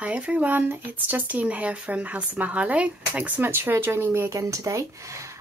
Hi everyone, it's Justine here from House of Mahalo. Thanks so much for joining me again today.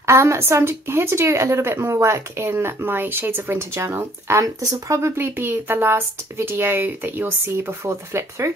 Um, so I'm here to do a little bit more work in my Shades of Winter journal. Um, this will probably be the last video that you'll see before the flip through.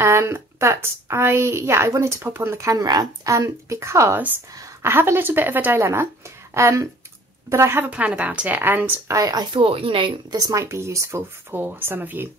Um, but I, yeah, I wanted to pop on the camera um, because I have a little bit of a dilemma. Um, but I have a plan about it and I, I, thought, you know, this might be useful for some of you.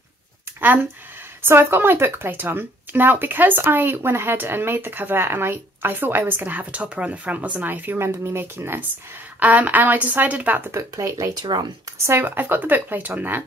So I've got my book plate on. Now, because I went ahead and made the cover and I, I thought I was going to have a topper on the front, wasn't I, if you remember me making this. Um, and I decided about the book plate later on. So I've got the book plate on there.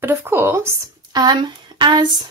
But of course, um, as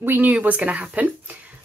we knew was going to happen,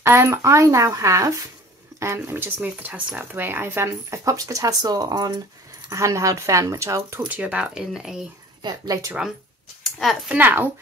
um, I now have, um, let me just move the tassel out of the way, I've, um, I've popped the tassel on a handheld fan, which I'll talk to you about in a uh, later on. Uh, for now,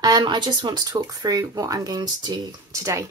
um, I just want to talk through what I'm going to do today.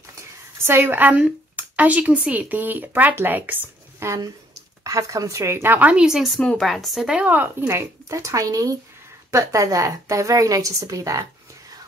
So um, as you can see, the brad legs um, have come through. Now I'm using small brads, so they are, you know, they're tiny, but they're there. They're very noticeably there.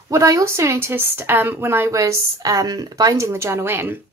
What I also noticed um, when I was um, binding the journal in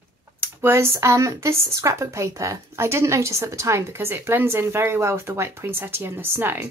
was um, this scrapbook paper. I didn't notice at the time because it blends in very well with the white poinsettia and the snow.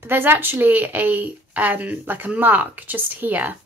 But there's actually a um, like a mark just here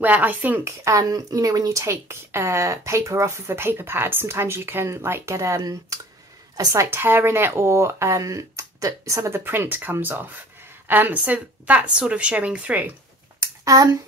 where I think, um, you know, when you take uh, paper off of a paper pad, sometimes you can like get um, a slight tear in it or um, that some of the print comes off. Um, so that's sort of showing through. Um,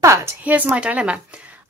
but here's my dilemma.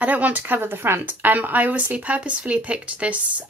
I don't want to cover the front. Um, I obviously purposefully picked this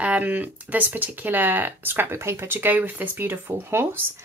this particular scrapbook paper to go with this beautiful horse.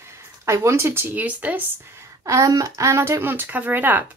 I wanted to use this and I don't want to cover it up.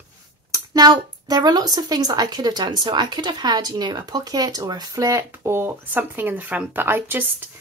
Now, there are lots of things that I could have done. So I could have had, you know, a pocket or a flip or something in the front, but I just,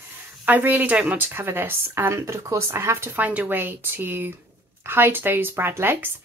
I really don't want to cover this. Um, but of course I have to find a way to hide those brad legs.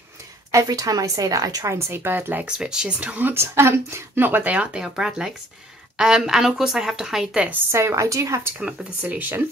Every time I say that, I try and say bird legs, which is not, um, not what they are. They are brad legs. Um, and of course I have to hide this. So I do have to come up with a solution.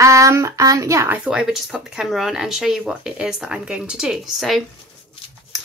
Um, and yeah, I thought I would just pop the camera on and show you what it is that I'm going to do. So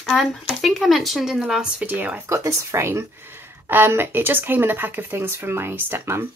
um, I think I mentioned in the last video, I've got this frame. Um, it just came in a pack of things from my stepmom.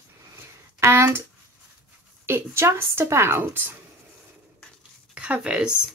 And it just about covers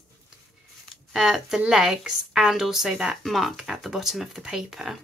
uh, the legs and also that mark at the bottom of the paper.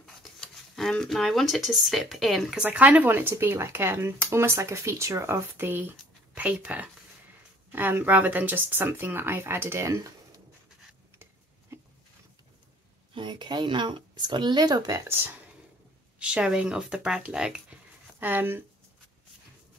Um, now I want it to slip in because I kind of want it to be like um, almost like a feature of the paper um, rather than just something that I've added in. Okay, now it's got a little bit showing of the brad leg. Um,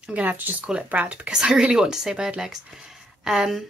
I'm going to have to just call it brad because I really want to say bird legs. Um,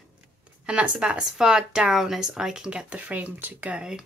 and that's about as far down as I can get the frame to go.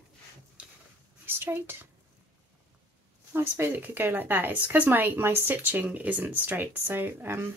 Straight. I suppose it could go like that. It's because my, my stitching isn't straight, so um,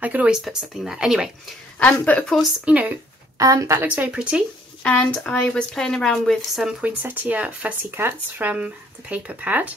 I could always put something there. Anyway, um, but of course, you know, um, that looks very pretty. And I was playing around with some poinsettia fussy cuts from the paper pad.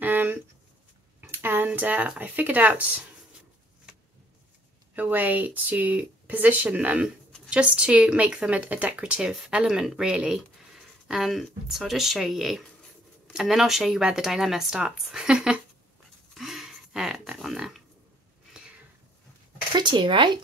Um, and uh, I figured out a way to position them just to make them a, a decorative element really. Um, so I'll just show you and then I'll show you where the dilemma starts. uh, that one there. Pretty, right?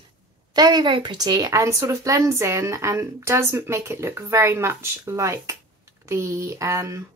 Very, very pretty and sort of blends in and does make it look very much like the um,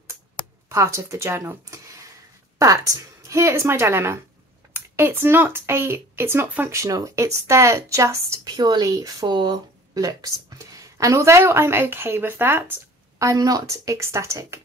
part of the journal. But here is my dilemma. It's not a, it's not functional. It's there just purely for looks. And although I'm okay with that, I'm not ecstatic.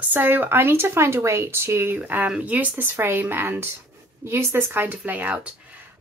So I need to find a way to um, use this frame and use this kind of layout,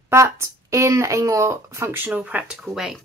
but in a more functional, practical way.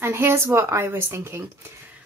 And here's what I was thinking.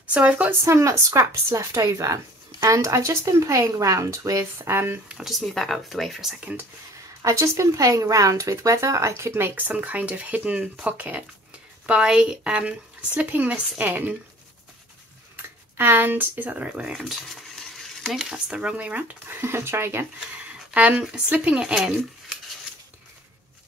So I've got some scraps left over and I've just been playing around with, um, I'll just move that out of the way for a second. I've just been playing around with whether I could make some kind of hidden pocket by um, slipping this in and, is that the right way around? No, that's the wrong way around. Try again. Um, slipping it in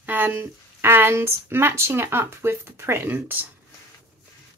um, and matching it up with the print.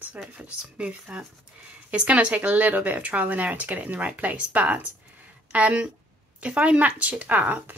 Sorry if I just move that. It's going to take a little bit of trial and error to get it in the right place, but um, if I match it up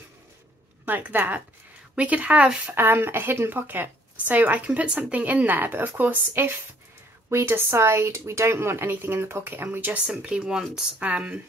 like that, we could have um, a hidden pocket. So I can put something in there, but of course if we decide we don't want anything in the pocket and we just simply want, um,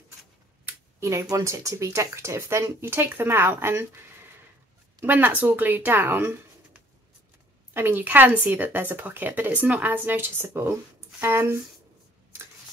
you know, want it to be decorative, then you take them out and when that's all glued down, I mean, you can see that there's a pocket, but it's not as noticeable. Um,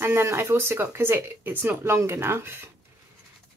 and then I've also got, because it, it's not long enough,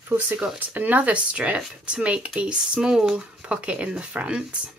I've also got another strip to make a small pocket in the front.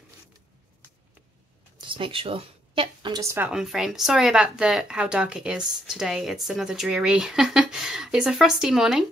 Just make sure. Yep, I'm just about on frame. Sorry about the how dark it is today. It's another dreary. it's a frosty morning,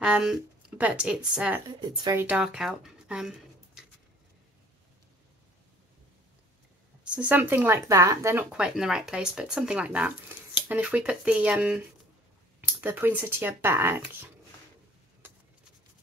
um, but it's uh, it's very dark out. Um, so something like that. They're not quite in the right place, but something like that. And if we put the um, the poinsettia back,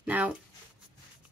now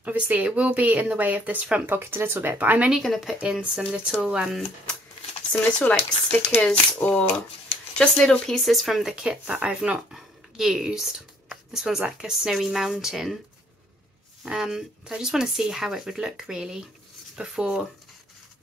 obviously it will be in the way of this front pocket a little bit, but I'm only going to put in some little um, some little like stickers or just little pieces from the kit that I've not used. This one's like a snowy mountain. Um, so I just want to see how it would look really before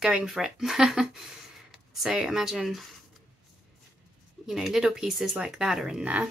going for it. so imagine, you know, little pieces like that are in there.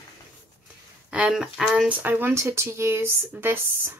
Um, and I wanted to use this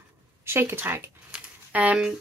shaker tag. Um,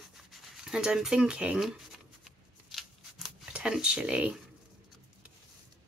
and I'm thinking potentially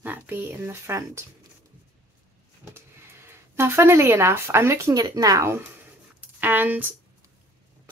that be in the front. Now, funnily enough, I'm looking at it now and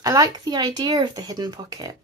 I like the idea of the hidden pocket.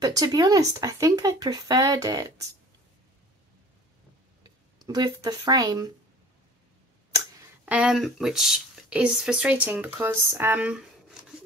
But to be honest, I think I preferred it with the frame, um, which is frustrating because um,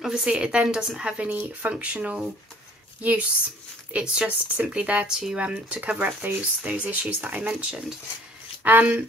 obviously it then doesn't have any functional use. It's just simply there to um, to cover up those those issues that I mentioned. Um,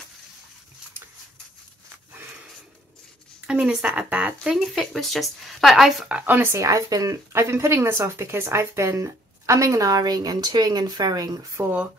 I mean, is that a bad thing if it was just like I've honestly I've been I've been putting this off because I've been umming and ahhing and toing and froing for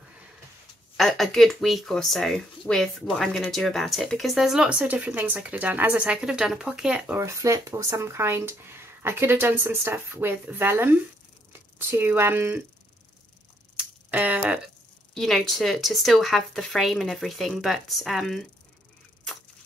a, a, good week or so with what I'm going to do about it because there's lots of different things I could have done. As I said, I could have done a pocket or a flip or some kind. I could have done some stuff with vellum to, um, uh, you know, to, to still have the frame and everything, but, um,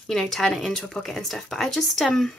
you know, turn it into a pocket and stuff. But I just, um,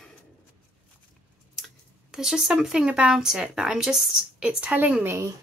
there's just something about it that I'm just, it's telling me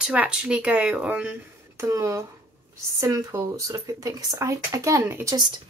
to actually go on the more simple sort of thing. Because I, again, it just,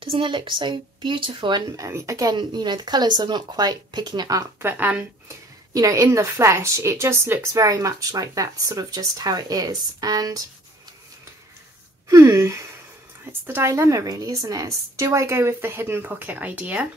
doesn't it look so beautiful? And again, you know, the colours are not quite picking it up, but, um, you know, in the flesh, it just looks very much like that's sort of just how it is. And, hmm, it's the dilemma really, isn't it? do I go with the hidden pocket idea?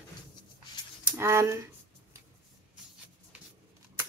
Um,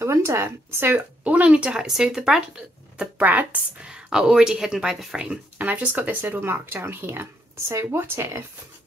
I wonder. So all I need to so the brad, the brads are already hidden by the frame and I've just got this little mark down here. So what if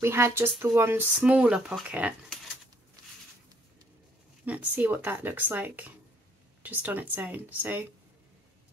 we had just the one smaller pocket? Let's see what that looks like just on its own. So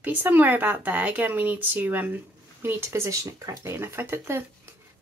be somewhere about there. Again, we need to um, we need to position it correctly. And if I put the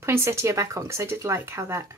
poinsettia back on, because I did like how that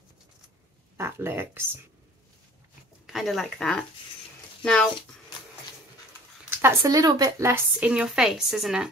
that looks, kind of like that. Now, that's a little bit less in your face, isn't it?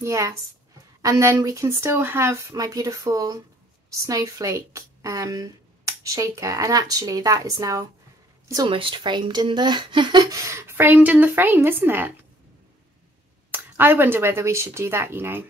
Yes. And then we can still have my beautiful snowflake um, shaker. And actually that is now, it's almost framed in the, framed in the frame, isn't it? I wonder whether we should do that, you know.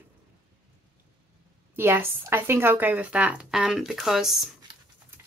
Yes, I think I'll go with that um, because,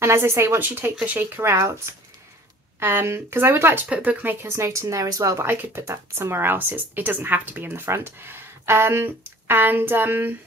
and as I say, once you take the shaker out, because um, I would like to put a bookmaker's note in there as well, but I could put that somewhere else. It's, it doesn't have to be in the front. Um, and um,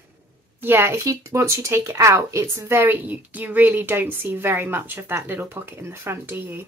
yeah, if you once you take it out, it's very you, you really don't see very much of that little pocket in the front, do you?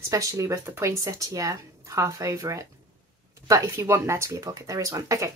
Especially with the poinsettia half over it. But if you want there to be a pocket, there is one. Okay.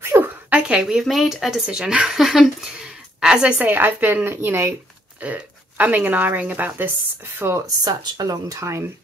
Phew. Okay, we have made a decision. As I say, I've been, you know, uh, umming and ahhing about this for such a long time.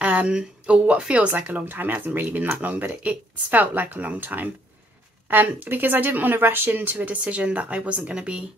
Um, or what feels like a long time. It hasn't really been that long, but it, it's felt like a long time. um, because I didn't want to rush into a decision that I wasn't going to be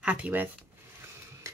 happy with.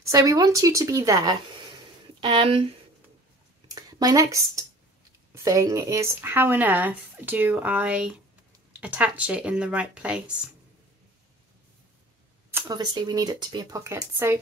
So we want you to be there. Um, my next thing is how on earth do I attach it in the right place? Obviously we need it to be a pocket. So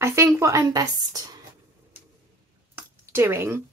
I think what I'm best doing,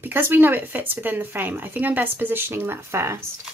because we know it fits within the frame, I think I'm best positioning that first.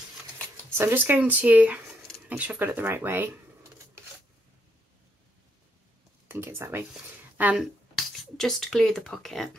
So I'm just going to make sure I've got it the right way. I think it's that way. Um, just glue the pocket.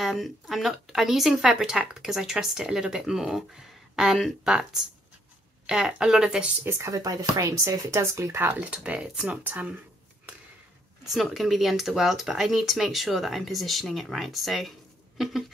Um, I'm not. I'm using Fabri-Tac because I trust it a little bit more, um, but uh, a lot of this is covered by the frame. So if it does gloop out a little bit, it's not. Um, it's not going to be the end of the world. But I need to make sure that I'm positioning it right. So I'm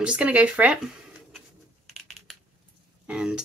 just going to go for it and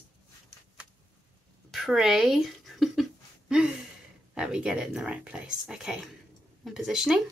pray that we get it in the right place. Okay, and positioning.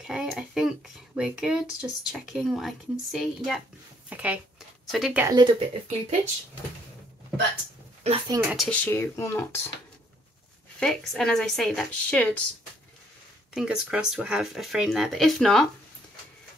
Okay, I think we're good. Just checking what I can see. Yep. Okay, so I did get a little bit of glue gloopage, but nothing a tissue will not fix. And as I say, that should, fingers crossed, we'll have a frame there. But if not,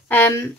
um,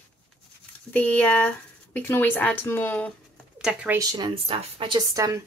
the uh, we can always add more decoration and stuff. I just, um,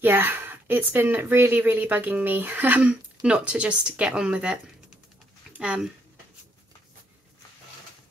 yeah, it's been really, really bugging me um, not to just get on with it. Um,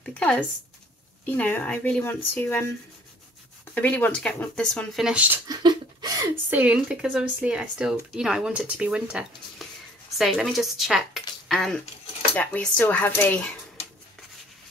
because, you know, I really want to, um, I really want to get this one finished soon because obviously I still, you know, I want it to be winter. So let me just check um, that we still have a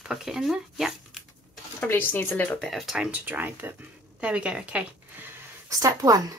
pocket in there. Yep. Probably just needs a little bit of time to dry, but there we go. Okay. Step one,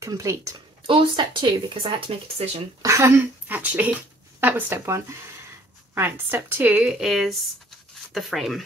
complete. Or step two, because I had to make a decision. Um, actually, that was step one. Right, step two is the frame,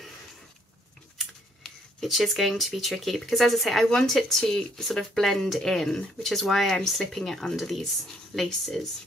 which is going to be tricky because as I say, I want it to sort of blend in, which is why I'm slipping it under these laces.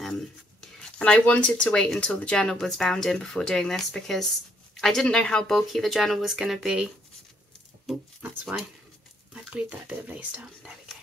Um, and I wanted to wait until the journal was bound in before doing this because I didn't know how bulky the journal was going to be. Ooh, that's why I've glued that bit of lace down. There we go.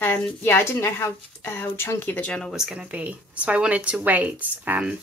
Um, yeah, I didn't know how, how chunky the journal was going to be. So I wanted to wait, um,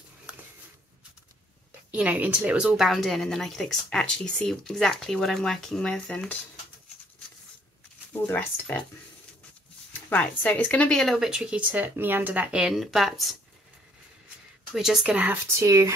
you know, until it was all bound in and then I could actually see exactly what I'm working with and all the rest of it. Right, so it's going to be a little bit tricky to meander that in, but we're just going to have to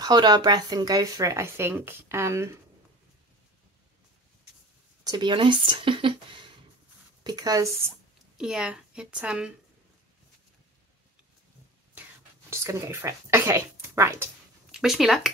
hold our breath and go for it, I think, um, to be honest. because, yeah, it's, um, just going to go for it. Okay, right. Wish me luck.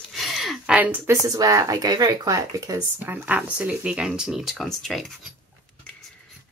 and this is where I go very quiet because I'm absolutely going to need to concentrate.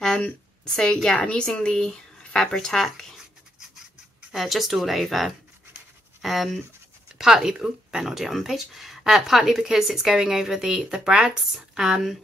Um, so yeah, I'm using the Fabri-Tac uh, just all over. Um, partly, oh, Ben not do it on the page. Uh, partly because it's going over the the brads. Um,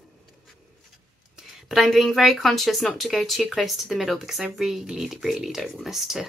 but I'm being very conscious not to go too close to the middle because I really, really don't want this to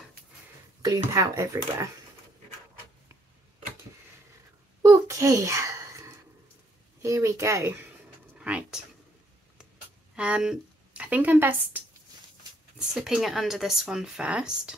gloop out everywhere. Okay, here we go. Right. Um, I think I'm best slipping it under this one first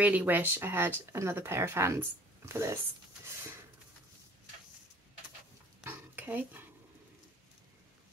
really wish I had another pair of hands for this. Okay,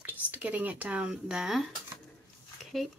just getting it down there. Okay,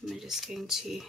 I'm just going to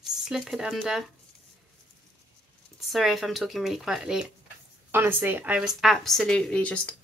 slip it under. Sorry if I'm talking really quietly. Honestly, I was absolutely just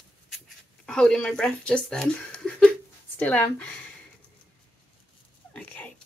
holding my breath just then. Still am. Okay.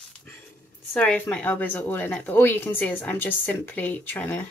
Sorry if my elbows are all in it, but all you can see is I'm just simply trying to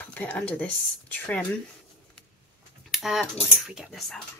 pop it under this trim. Uh, what if we get this out?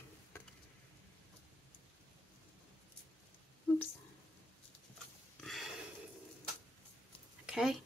Oops. Okay.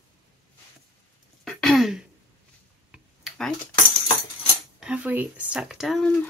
We stuck down?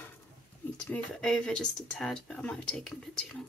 Need to move it over just a tad, but I might have taken a bit too long.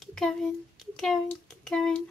Keep going keep going, keep going.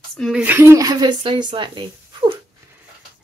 It's moving ever so slightly.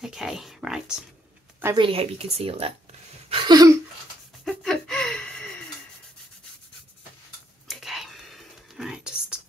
Okay, right. I really hope you can see all that. okay, right, just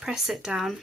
press it down.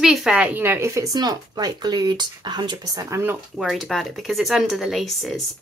To be fair, you know, if it's not like glued 100%, I'm not worried about it because it's under the laces.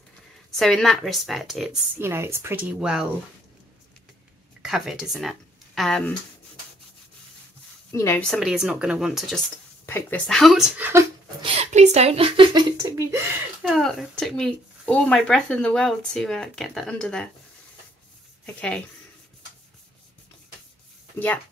So in that respect, it's, you know, it's pretty well covered, isn't it? Um, you know, somebody is not going to want to just poke this out. Please don't. it took me, oh, it took me all my breath in the world to uh, get that under there. Okay. Yep,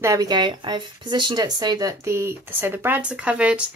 there we go. I've positioned it so that the so the brads are covered.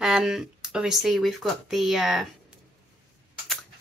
Um, obviously we've got the uh,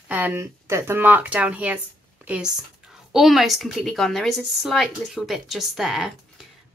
um, the the mark down here is, is almost completely gone. There is a slight little bit just there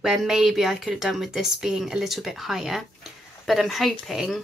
where maybe I could have done with this being a little bit higher. But I'm hoping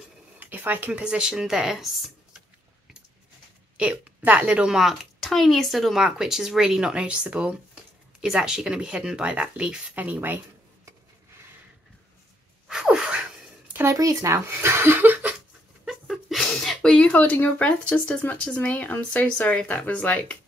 if I can position this, it that little mark, tiniest little mark, which is really not noticeable, is actually going to be hidden by that leaf anyway. Whew. Can I breathe now? Were you holding your breath just as much as me? I'm so sorry if that was like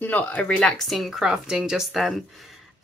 not a relaxing crafting just then.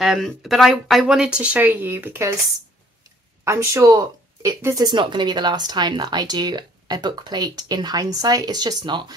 Um, but I, I wanted to show you because I'm sure it, this is not going to be the last time that I do a book plate in hindsight. It's just not.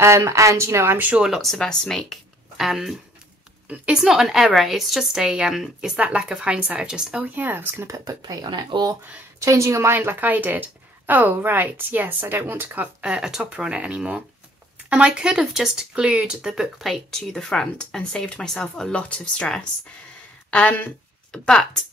Um, and, you know, I'm sure lots of us make... Um, it's not an error, it's just a... Um, it's that lack of hindsight of just, oh yeah, I was going to put book plate on it. Or changing your mind like I did. Oh, right, yes, I don't want to cut a, topper on it anymore. And I could have just glued the book plate to the front and saved myself a lot of stress. Um, but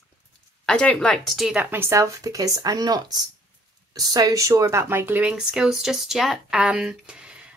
I don't like to do that myself because I'm not so sure about my gluing skills just yet. Um,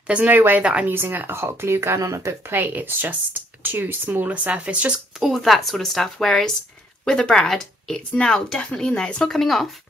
there's no way that I'm using a, a hot glue gun on a book plate. It's just too small a surface, just all that sort of stuff. Whereas with a brad, it's now definitely in there. It's not coming off.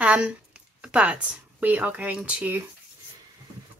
Um, but we are going to,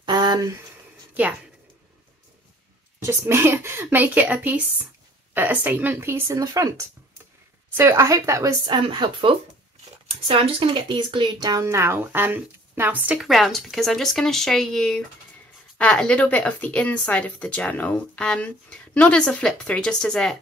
um, yeah, just make it a piece, a statement piece in the front. So I hope that was um, helpful. So I'm just going to get these glued down now. Um, now stick around because I'm just going to show you uh, a little bit of the inside of the journal. Um, not as a flip through, just as a...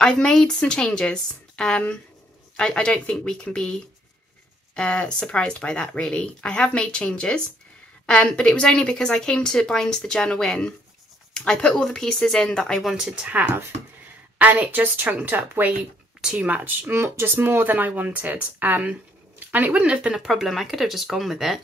I've made some changes. Um, I, I, don't think we can be uh, surprised by that really. I have made changes, um, but it was only because I came to bind the journal in. I put all the pieces in that I wanted to have and it just chunked up way too much, just more than I wanted. Um, and it wouldn't have been a problem. I could have just gone with it.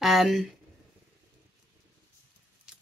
Um,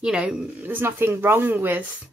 you know, there's nothing wrong with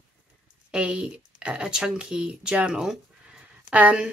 a a chunky journal. Um,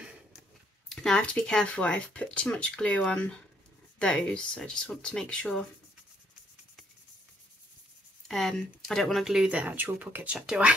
now I have to be careful. I've put too much glue on those. So I just want to make sure. Um, I don't want to glue the actual pocket shut, do I?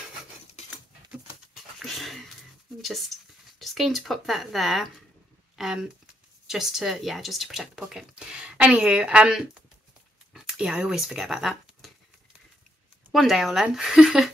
I'm just just going to pop that there. Um, just to, yeah, just to protect the pocket. Anywho, um, yeah, I always forget about that. One day I'll learn.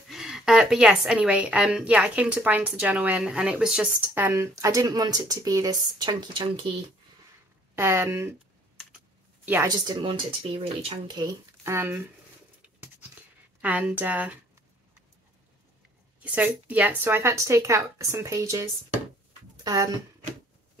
uh, but yes, anyway, um, yeah, I came to bind the journal in and it was just, um, I didn't want it to be this chunky, chunky, um, yeah, I just didn't want it to be really chunky. Um, and, uh, so, yeah, so I've had to take out some pages um,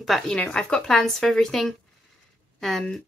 but, you know, I've got plans for everything. Um,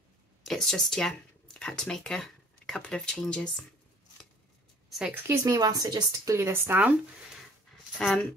it's just, yeah, I've had to make a, a couple of changes. So excuse me whilst I just glue this down. Um,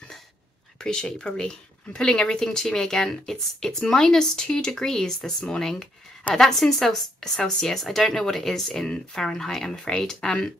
I appreciate you probably, I'm pulling everything to me again. It's it's minus two degrees this morning. Uh, that's in Celsius. I don't know what it is in Fahrenheit, I'm afraid. Um,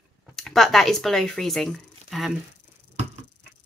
but that is below freezing. Um,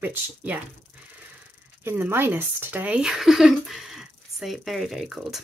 which, yeah, in the minus today. so very, very cold.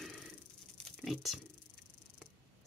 Right. So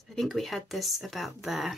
I think we had this about there.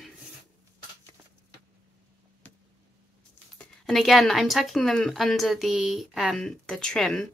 And again, I'm tucking them under the um, the trim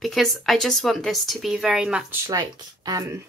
because I just want this to be very much like, um,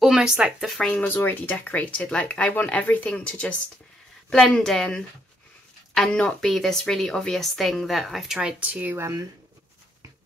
almost like the frame was already decorated. Like I want everything to just blend in and not be this really obvious thing that I've tried to um,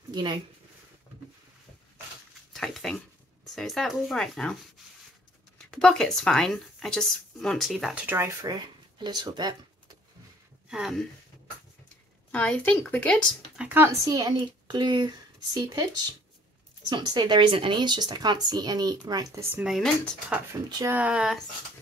you know, type thing. So is that all right now? The pocket's fine. I just want to leave that to dry for a little bit. Um, I think we're good. I can't see any glue seepage. It's not to say there isn't any, it's just I can't see any right this moment, apart from just,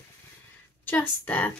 just there.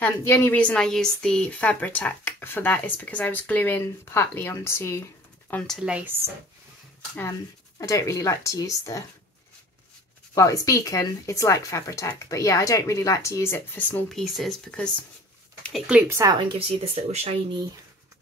Um, the only reason I used the Fabri-Tac for that is because I was gluing partly onto onto lace. Um, I don't really like to use the, well it's Beacon, it's like Fabri-Tac, but yeah I don't really like to use it for small pieces because it gloops out and gives you this little shiny,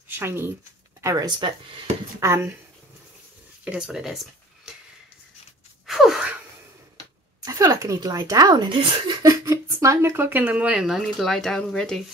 shiny errors, but um, it is what it is. Whew. I feel like I need to lie down. It is. it's nine o'clock in the morning I need to lie down already.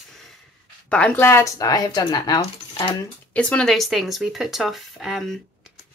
But I'm glad that I have done that now. Um, it's one of those things we put off um,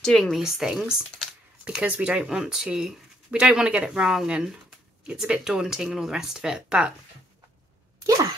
doing these things because we don't want to. We don't want to get it wrong, and it's a bit daunting and all the rest of it. But yeah,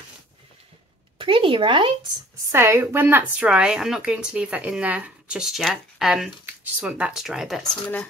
pretty, right? So when that's dry, I'm not going to leave that in there just yet. Um, just want that to dry a bit, so I'm gonna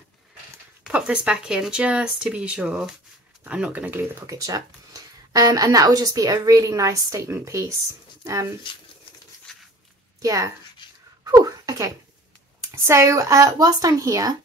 pop this back in just to be sure that I'm not going to glue the pocket shut. Um, and that will just be a really nice statement piece. Um, yeah. Whew, okay. So uh, whilst I'm here,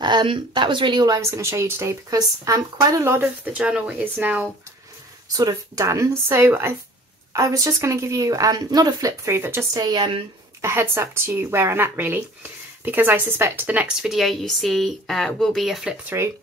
um, that was really all I was going to show you today because um, quite a lot of the journal is now sort of done. So I, I was just going to give you, um, not a flip through, but just a, um, a heads up to where I'm at really because I suspect the next video you see uh, will be a flip through.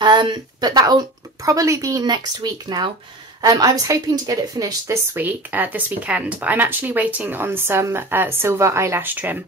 Um, but that will probably be next week now. Um, I was hoping to get it finished this week, uh, this weekend, but I'm actually waiting on some uh, silver eyelash trim.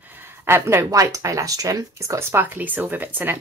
Uh, no, white eyelash trim. It's got sparkly silver bits in it.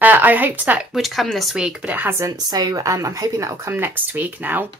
Uh, I hoped that would come this week, but it hasn't. So um, I'm hoping that will come next week now.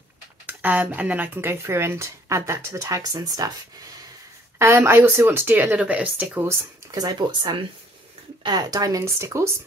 Um, and then I can go through and add that to the tags and stuff. Um, I also want to do a little bit of stickles because I bought some uh, diamond stickles.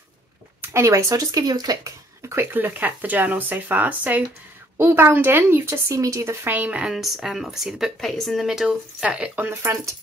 Anyway, so I'll just give you a quick, a quick look at the journal so far. So all bound in, you've just seen me do the frame and um, obviously the book plate is in the middle, uh, on the front.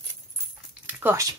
Gosh,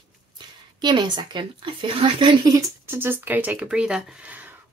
give me a second. I feel like I need to just go take a breather.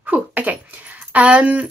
Whew, okay. Um,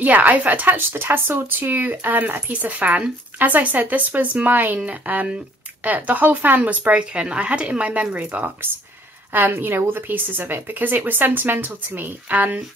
yeah, I've attached the tassel to um, a piece of fan. As I said, this was mine um, uh, the whole fan was broken. I had it in my memory box, um, you know, all the pieces of it, because it was sentimental to me. And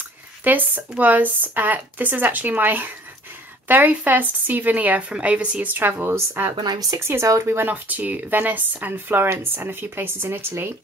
this was, uh, this is actually my very first souvenir from overseas travels. Uh, when I was six years old, we went off to Venice and Florence and a few places in Italy.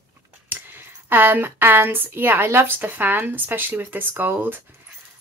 Um, and yeah, I loved the fan, especially with this gold.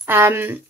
Um,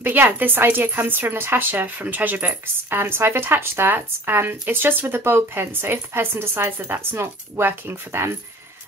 but yeah, this idea comes from Natasha from Treasure Books. Um, so I've attached that. Um, it's just with a bulb pin, so if the person decides that that's not working for them,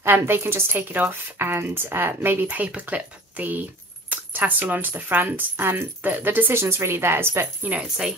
um, they can just take it off and uh, maybe paperclip the tassel onto the front. Um, the, the decision's really theirs, but you know, it's a,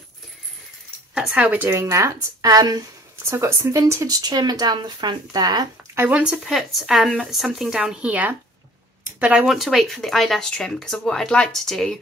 that's how we're doing that. Um, so I've got some vintage trim down the front there. I want to put um, something down here, but I want to wait for the eyelash trim because of what I'd like to do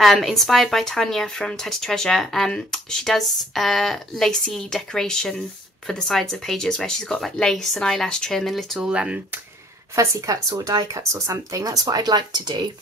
um, inspired by Tanya from Tatty Treasure. Um, she does uh, lacy decoration for the sides of pages where she's got like lace and eyelash trim and little um, fussy cuts or die cuts or something. That's what I'd like to do.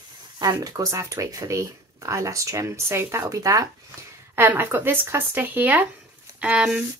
Um, but of course I have to wait for the, eyelash trim. So that'll be that. Um, I've got this cluster here. Um,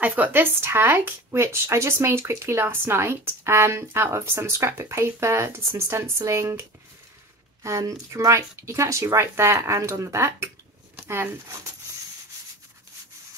I've got this tag, which I just made quickly last night um, out of some scrapbook paper, did some stenciling, um, you can write, you can actually write there and on the back. Um,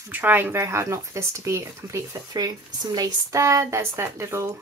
I'm trying very hard not for this to be a complete flip through. Some lace there, there's that little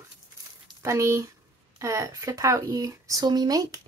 bunny uh, flip out you saw me make.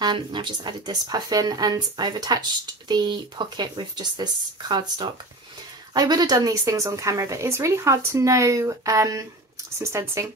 Um, I've just added this puffin and I've attached the pocket with just this cardstock. I would have done these things on camera but it's really hard to know, um, some stenciling,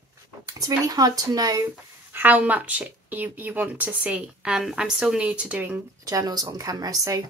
it's really hard to know how much it you, you want to see. Um, I'm still new to doing journals on camera, so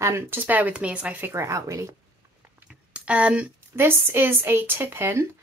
um, just bear with me as I figure it out really. Um, this is a tip-in.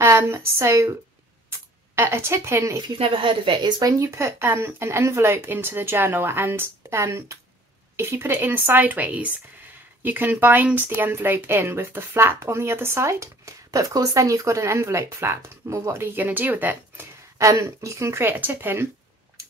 Um, so a, a tip-in, if you've never heard of it, is when you put um, an envelope into the journal and um, if you put it in sideways, you can bind the envelope in with the flap on the other side. But of course then you've got an envelope flap. Well, what are you going to do with it? Um, you can create a tip-in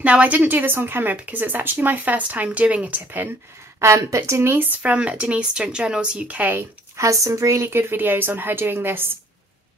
Now I didn't do this on camera because it's actually my first time doing a tip-in, um, but Denise from Denise Journals UK has some really good videos on her doing this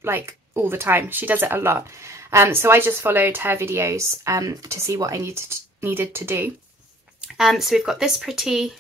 like all the time. She does it a lot. Um, so I just followed her videos um, to see what I needed to, needed to do. Um, so we've got this pretty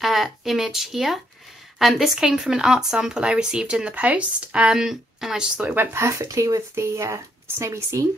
uh, image here. Um, this came from an art sample I received in the post um, and I just thought it went perfectly with the uh, snowy scene.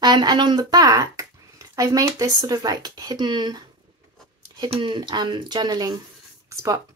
And on the back I've made this sort of like hidden hidden um, journaling spot.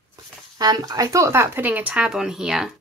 Um, I thought about putting a tab on here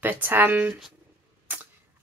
but um,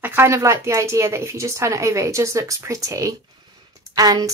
I kind of like the idea that if you just turn it over it just looks pretty and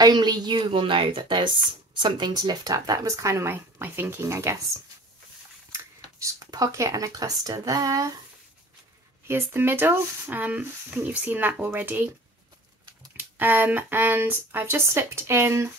only you will know that there's something to lift up. That was kind of my, my thinking, I guess. Just pocket and a cluster there. Here's the middle. Um, I think you've seen that already. Um, and I've just slipped in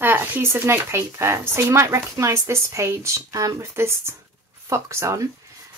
uh, a piece of notepaper. So you might recognise this page um, with this fox on.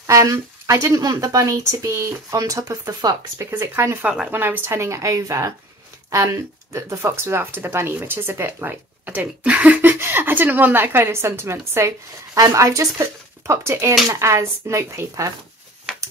Um, I didn't want the bunny to be on top of the fox because it kind of felt like when I was turning it over, um, the, the fox was after the bunny, which is a bit like I don't, I didn't want that kind of sentiment. So um, I've just put popped it in as notepaper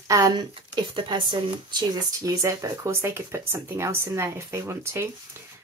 um, if the person chooses to use it. But of course they could put something else in there if they want to.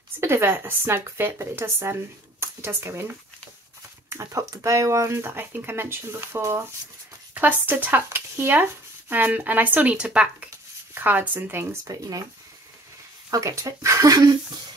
It's a bit of a, a snug fit, but it does um, it does go in. I popped the bow on that I think I mentioned before. Cluster tuck here, um, and I still need to back cards and things, but you know, I'll get to it.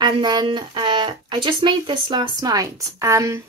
And then uh, I just made this last night. Um,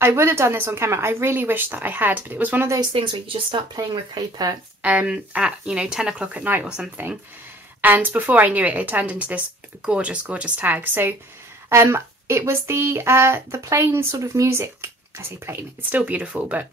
I would have done this on camera. I really wish that I had, but it was one of those things where you just start playing with paper um, at, you know, 10 o'clock at night or something. And before I knew it, it turned into this gorgeous, gorgeous tag. So um, it was the uh, the plain sort of music. I say plain, it's still beautiful, but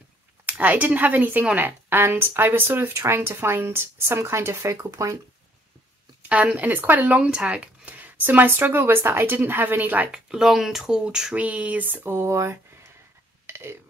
uh, it didn't have anything on it. And I was sort of trying to find some kind of focal point. Um, and it's quite a long tag. So my struggle was that I didn't have any like long tall trees or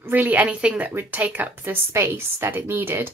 really anything that would take up the space that it needed.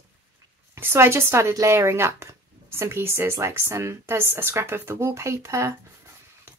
So I just started layering up some pieces like some, there's a scrap of the wallpaper.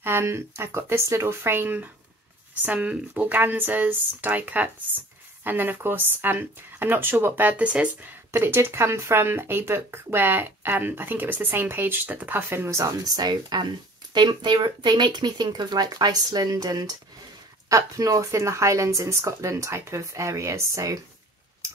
Um, I've got this little frame, some organzas, die cuts, and then of course, um, I'm not sure what bird this is, but it did come from a book where um, I think it was the same page that the puffin was on. So um, they they they make me think of like Iceland and up north in the Highlands in Scotland type of areas. So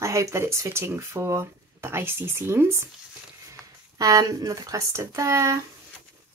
I hope that it's fitting for the icy scenes. Um, another cluster there.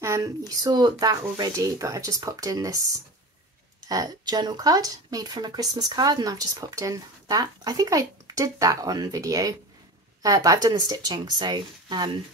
Um, you saw that already, but I've just popped in this uh, journal card made from a Christmas card, and I've just popped in that. I think I did that on video, uh, but I've done the stitching, so um,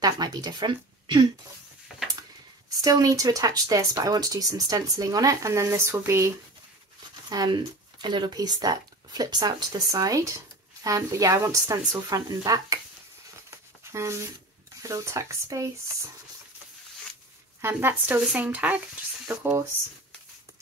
that might be different. Still need to attach this, but I want to do some stenciling on it, and then this will be um, a little piece that flips out to the side. Um, but yeah, I want to stencil front and back. Um, little tuck space. Um, that's still the same tag, just the horse.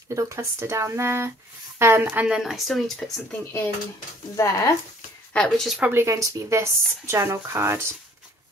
Little cluster down there. Um, and then I still need to put something in there, uh, which is probably going to be this journal card.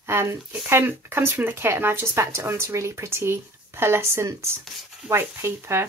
Um, it came, comes from the kit and I've just backed it onto really pretty pearlescent white paper.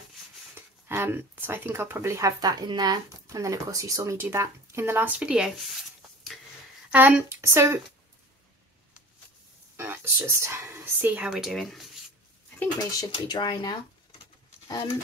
Um, so I think I'll probably have that in there. And then of course you saw me do that in the last video. Um, so let's just see how we're doing. I think they should be dry now. Um,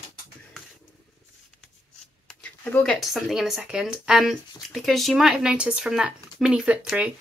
I will get to something in a second um, because you might have noticed from that mini flip through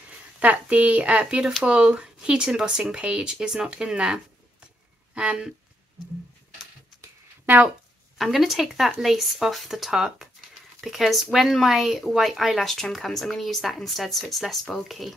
that the uh, beautiful heat embossing page is not in there. Um, now, I'm going to take that lace off the top because when my white eyelash trim comes, I'm going to use that instead so it's less bulky.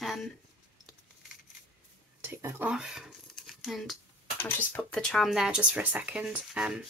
Um, take that off and I'll just put the charm there just for a second. Um,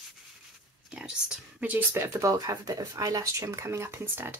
yeah, just reduce a bit of the bulk, have a bit of eyelash trim coming up instead.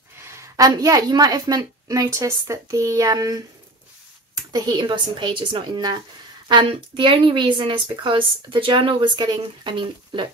Um, yeah, you might have noticed that the um, the heat embossing page is not in there. Um, the only reason is because the journal was getting, I mean, look,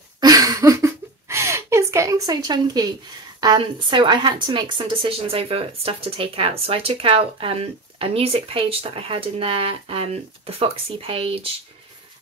it's getting so chunky. Um, so I had to make some decisions over stuff to take out. So I took out um, a music page that I had in there, um, the Foxy page,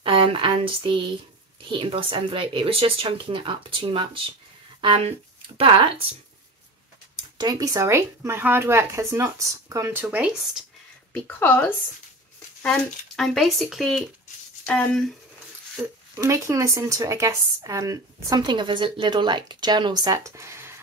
um, and the heat embossed envelope. It was just chunking it up too much. Um, but don't be sorry, my hard work has not gone to waste because um, I'm basically making this into, I guess, um, something of a little like journal set.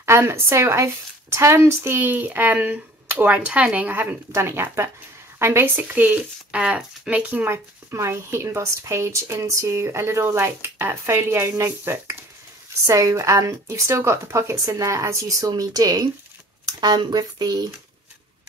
Um, so I've turned the, um, or I'm turning, I haven't done it yet, but I'm basically uh, making my, my heat embossed page into a little like uh, folio notebook. So um, you've still got the pockets in there as you saw me do um, with the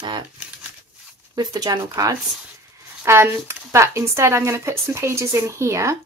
uh, with the journal cards. Um, but instead I'm going to put some pages in here,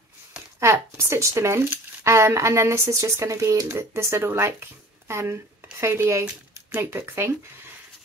uh, stitch them in, um, and then this is just going to be this little like um, folio notebook thing.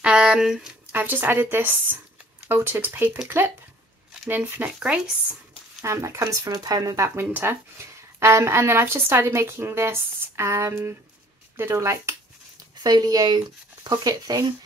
Um, I've just added this altered paper clip, an infinite grace, um, that comes from a poem about winter. Um, and then I've just started making this little like folio pocket thing,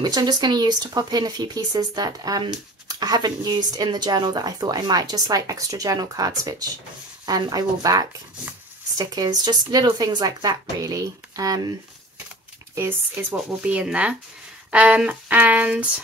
which I'm just going to use to pop in a few pieces that I haven't used in the journal that I thought I might, just like extra journal cards, which um, I will back, stickers, just little things like that really, um, is, is what will be in there. Um, and,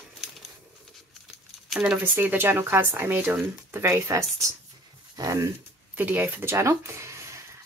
and then obviously the journal cards that I made on the very first um, video for the journal.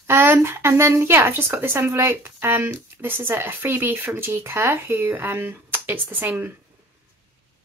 Um, and then, yeah, I've just got this envelope. Um, this is a, a, freebie from Gi Kerr, who um, it's the same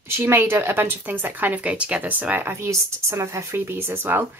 she made a, a, bunch of things that kind of go together, so I, have used some of her freebies as well,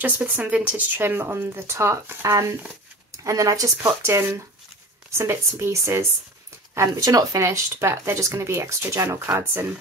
just with some vintage trim on the top. Um, and then I've just popped in some bits and pieces, um, which are not finished, but they're just going to be extra journal cards and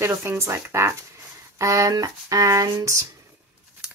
little things like that. Um, and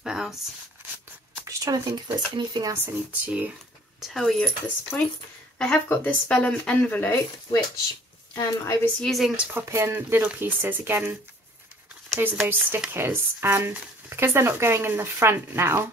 what else? just trying to think if there's anything else I need to tell you at this point. I have got this vellum envelope, which um, I was using to pop in little pieces. Again, those are those stickers. Um, because they're not going in the front now,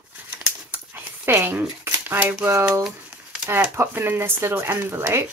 I think I will uh, pop them in this little envelope,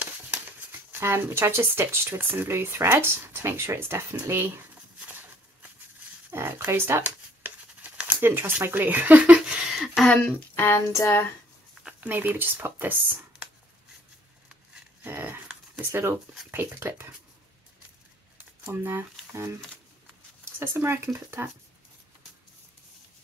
um, which I've just stitched with some blue thread to make sure it's definitely uh, closed up. Didn't trust my glue. um, and uh, maybe we just pop this uh, this little paper clip on there. Um, is there somewhere I can put that?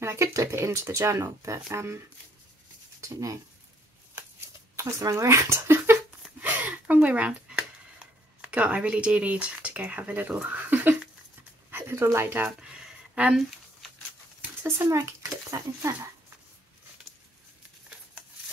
I mean, I could clip it into the journal, but um, I don't know. That's the wrong way around. wrong way around. God, I really do need to go have a little, a little lie down. Um, is there somewhere I could clip that in there?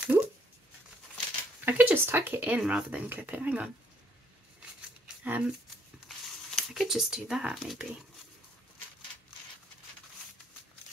Ooh. I could just tuck it in rather than clip it. Hang on. Um, I could just do that maybe.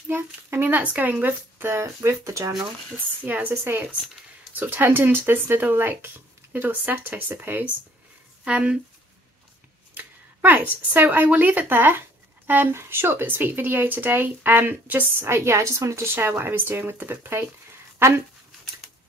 Yeah, I mean that's going with the with the journal. It's yeah, as I say, it's sort of turned into this little like little set, I suppose. Um, right, so I will leave it there. Um, short but sweet video today. Um, just I, yeah, I just wanted to share what I was doing with the book plate. Um,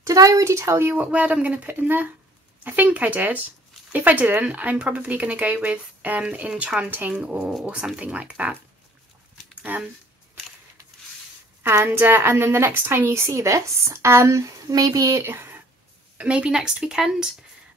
did I already tell you what word I'm going to put in there? I think I did. If I didn't, I'm probably going to go with um, enchanting or, or, something like that. Um, and uh, and then the next time you see this, um, maybe maybe next weekend,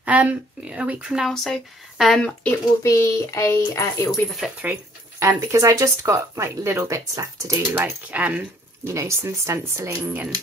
um, a week from now or so, um, it will be a uh, it will be the flip through um, because I just got like little bits left to do, like um, you know some stenciling and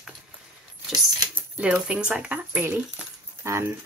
just little things like that, really. Um,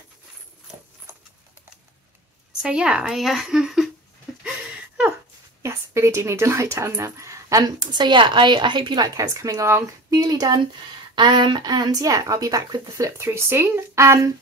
so yeah, I, uh, oh, yes, really do need to lie down now. Um, so yeah, I, I hope you like how it's coming along. Nearly done. Um, and yeah, I'll be back with the flip through soon. Um,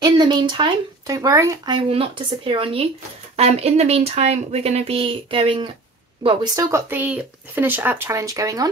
in the meantime, don't worry, I will not disappear on you. Um, in the meantime, we're going to be going, well, we've still got the Finish Up challenge going on.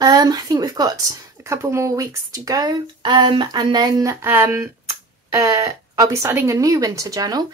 Um, I think we've got a couple more weeks to go. Um, and then um, uh, I'll be starting a new winter journal.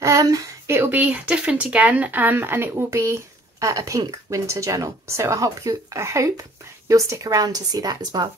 Um, it will be different again um, and it will be uh, a pink winter journal. So I hope you I hope you'll stick around to see that as well.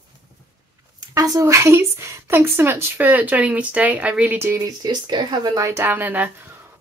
As always, thanks so much for joining me today. I really do need to just go have a lie down and a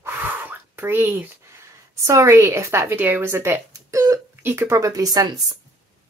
whew, breathe. Sorry if that video was a bit, you could probably sense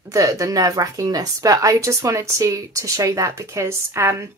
the the nerve wrackingness. But I just wanted to to show that because um,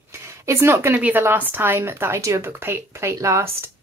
it's not going to be the last time that I do a book plate last.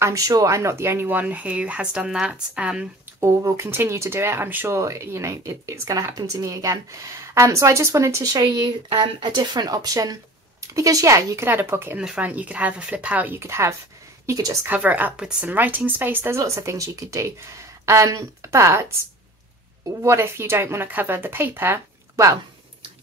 I'm sure I'm not the only one who has done that um, or will continue to do it. I'm sure you know it, it's going to happen to me again. Um, so I just wanted to show you um, a different option because yeah, you could add a pocket in the front, you could have a flip out, you could have you could just cover it up with some writing space. There's lots of things you could do. Um, but what if you don't want to cover the paper? Well,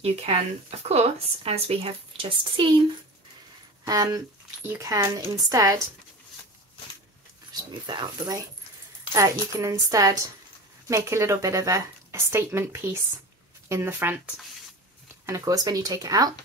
you can, of course, as we have just seen, um, you can instead, just move that out of the way, uh, you can instead make a little bit of a, a statement piece in the front. And of course, when you take it out,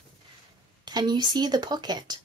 can you see the pocket?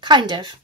Kind of.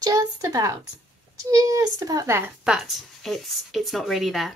Just about. Just about there. But it's it's not really there.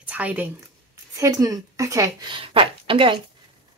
It's hiding. It's hidden. Okay, right, I'm going.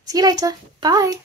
See you later. Bye.